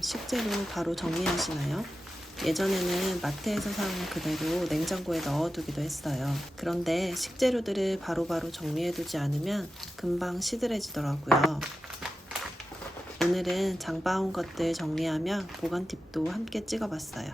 식재료 바로 정리하시나요? 예전에는 마트에서 사온 그대로 냉장고에 넣어두기도 했어요. 그런데 식재료들을 바로바로 정리해두지 않으면 금방 시들해지더라고요. 오늘은 장 봐온 것들 정리하며 보관 팁도 함께 찍어봤어요.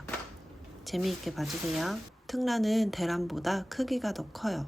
재미있게 봐주세요. 특란은 대란보다 크기가 더 커요.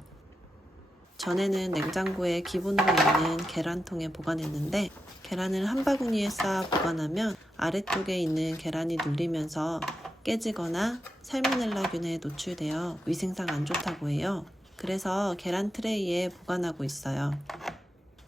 전에는 냉장고에 기본으로 있는 계란통에 보관했는데 계란을 한 바구니에 쌓아 보관하면 아래쪽에 있는 계란이 눌리면서 깨지거나 살모넬라균에 노출되어 위생상 안 좋다고 해요. 그래서 계란 트레이에 보관하고 있어요.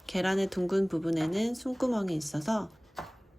계란의 둥근 부분에는 숨구멍이 있어서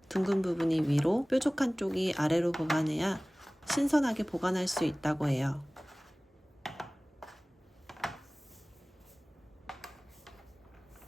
둥근 부분이 위로, 뾰족한 쪽이 아래로 보관해야 신선하게 보관할 수 있다고 해요.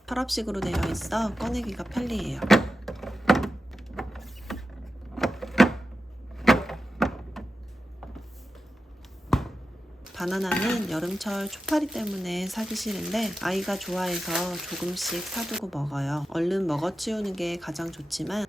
서랍식으로 되어 있어 꺼내기가 편리해요. 바나나는 여름철 초파리 때문에 사기 싫은데 아이가 좋아해서 조금씩 사두고 먹어요. 얼른 먹어치우는 게 가장 좋지만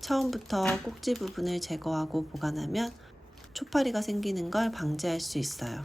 처음부터 꼭지 부분을 제거하고 보관하면 초파리가 생기는 걸 방지할 수 있어요.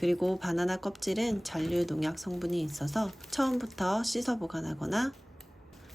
그리고 바나나 껍질은 잔류 농약 성분이 있어서 처음부터 씻어 보관하거나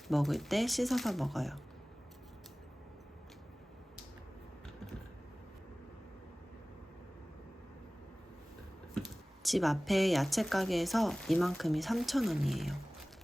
먹을 때 씻어서 먹어요. 집 앞에 야채 가게에서 이만큼이 3,000원이에요.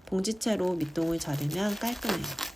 봉지채로 밑동을 자르면 깔끔해요.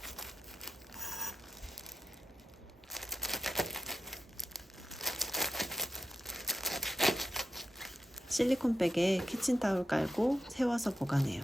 실리콘백에 키친타올 깔고 세워서 보관해요.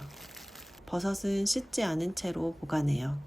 버섯은 씻지 않은 채로 보관해요.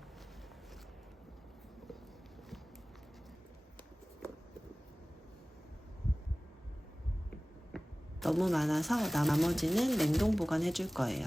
너무 많아서 나머지는 냉동 보관해 줄 거예요.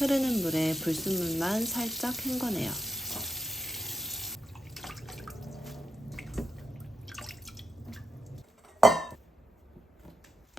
흐르는 물에 불순물만 살짝 헹궈내요.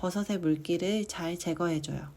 버섯의 물기를 잘 제거해줘요.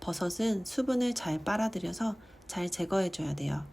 버섯은 수분을 잘 빨아들여서 잘 제거해줘야 돼요.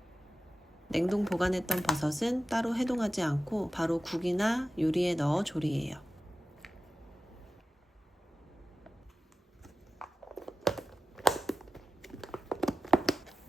냉동 보관했던 버섯은 따로 해동하지 않고 바로 국이나 요리에 넣어 조리해요.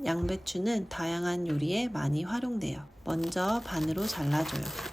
양배추는 다양한 요리에 많이 활용돼요. 먼저 반으로 잘라줘요.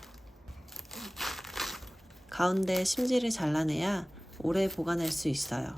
가운데 심지를 잘라내야 오래 보관할 수 있어요.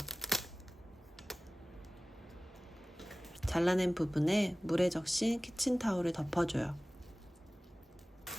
잘라낸 부분에 물에 적신 키친타올을 덮어줘요.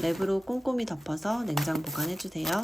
랩으로 꼼꼼히 덮어서 냉장 보관해주세요.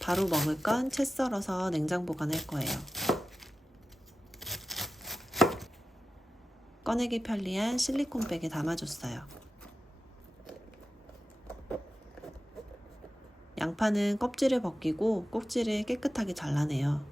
바로 먹을 건 채 썰어서 냉장 보관할 거예요. 꺼내기 편리한 실리콘백에 담아줬어요. 양파는 껍질을 벗기고 꼭지를 깨끗하게 잘라내요.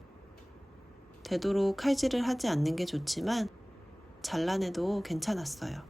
되도록 칼질을 하지 않는 게 좋지만 잘라내도 괜찮았어요.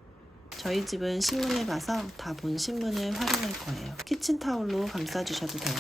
저희 집은 신문을 봐서 다 본 신문을 활용할 거예요. 키친타올로 감싸주셔도 돼요.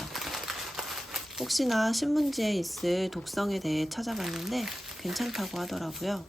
혹시나 신문지에 있을 독성에 대해 찾아봤는데 괜찮다고 하더라고요.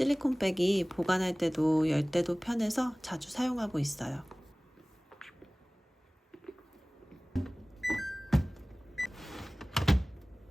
실리콘백이 보관할 때도 열 때도 편해서 자주 사용하고 있어요.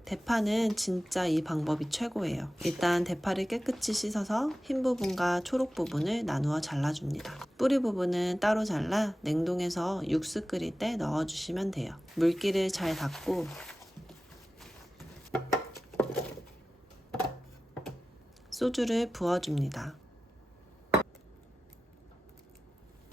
대파는 진짜 이 방법이 최고예요. 일단 대파를 깨끗이 씻어서 흰 부분과 초록 부분을 나누어 잘라줍니다. 뿌리 부분은 따로 잘라 냉동해서 육수 끓일 때 넣어주시면 돼요. 물기를 잘 닦고 소주를 부어줍니다.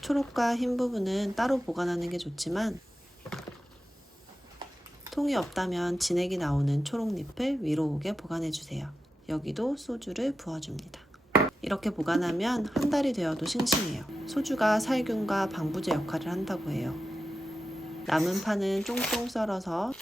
초록과 흰 부분은 따로 보관하는 게 좋지만 통이 없다면 진액이 나오는 초록잎을 위로 오게 보관해 주세요. 여기도 소주를 부어줍니다. 이렇게 보관하면 한 달이 되어도 싱싱해요. 소주가 살균과 방부제 역할을 한다고 해요. 남은 파는 쫑쫑 썰어서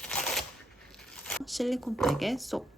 실리콘백에 쏙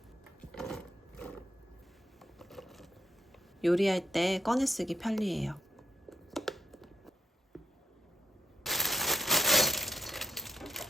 요리할 때 꺼내 쓰기 편리해요.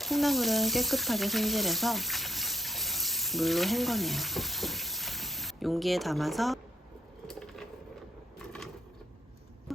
콩나물은 깨끗하게 손질해서 물로 헹궈내요. 용기에 담아서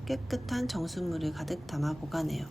깨끗한 정수물을 가득 담아 보관해요.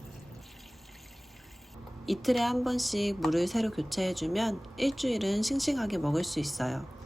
이틀에 한 번씩 물을 새로 교체해주면 일주일은 싱싱하게 먹을 수 있어요.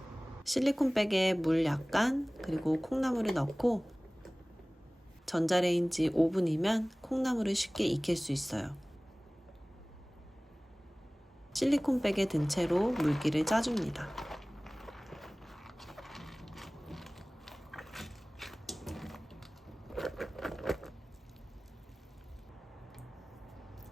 실리콘백에 물 약간 그리고 콩나물을 넣고 전자레인지 5분이면 콩나물을 쉽게 익힐 수 있어요. 실리콘백에 든 채로 물기를 짜줍니다.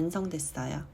완성됐어요.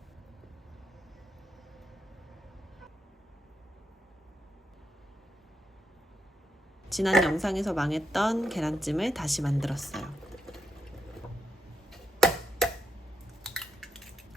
지난 영상에서 망했던 계란찜을 다시 만들었어요.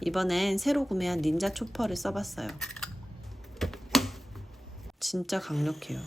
이번엔 새로 구매한 닌자 초퍼를 써봤어요. 진짜 강력해요.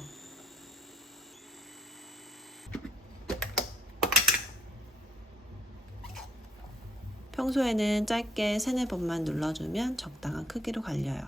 평소에는 짧게 세네 번만 눌러주면 적당한 크기로 갈려요.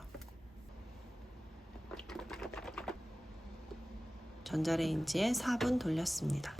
전자레인지에 4분 돌렸습니다.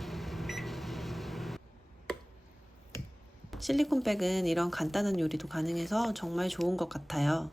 실리콘백은 이런 간단한 요리도 가능해서 정말 좋은 것 같아요.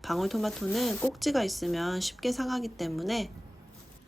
방울토마토는 꼭지가 있으면 쉽게 상하기 때문에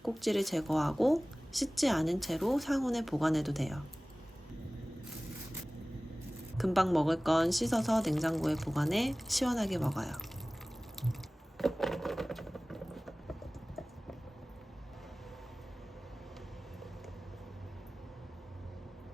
꼭지를 제거하고 씻지 않은 채로 상온에 보관해도 돼요. 금방 먹을 건 씻어서 냉장고에 보관해 시원하게 먹어요.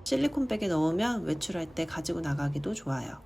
실리콘백에 넣으면 외출할 때 가지고 나가기도 좋아요.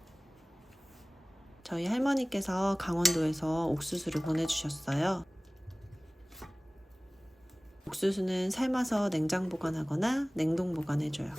저희 할머니께서 강원도에서 옥수수를 보내주셨어요. 옥수수는 삶아서 냉장 보관하거나 냉동 보관해줘요.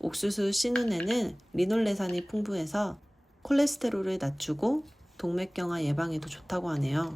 옥수수 씨눈에는 리놀레산이 풍부해서 콜레스테롤을 낮추고 동맥경화 예방에도 좋다고 하네요.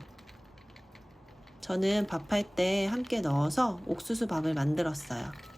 저는 밥할 때 함께 넣어서 옥수수 밥을 만들었어요.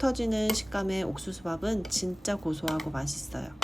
터지는 식감의 옥수수 밥은 진짜 고소하고 맛있어요.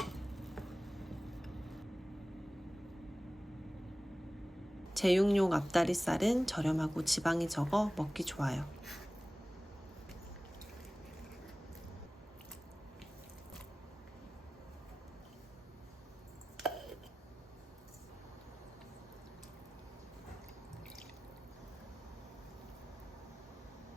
제육용 앞다리살은 저렴하고 지방이 적어 먹기 좋아요.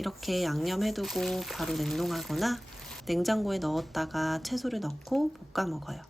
이렇게 양념해두고 바로 냉동하거나 냉장고에 넣었다가 채소를 넣고 볶아 먹어요.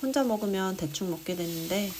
혼자 먹으면 대충 먹게 되는데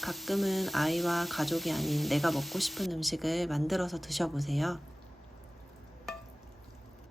가끔은 아이와 가족이 아닌 내가 먹고 싶은 음식을 만들어서 드셔보세요.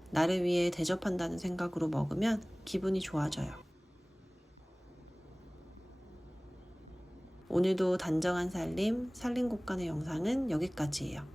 나를 위해 대접한다는 생각으로 먹으면 기분이 좋아져요. 오늘도 단정한 살림, 살림곡간의 영상은 여기까지예요.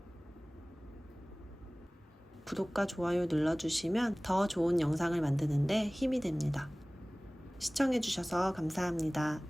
구독과 좋아요 눌러주시면 더 좋은 영상을 만드는데 힘이 됩니다. 시청해주셔서 감사합니다.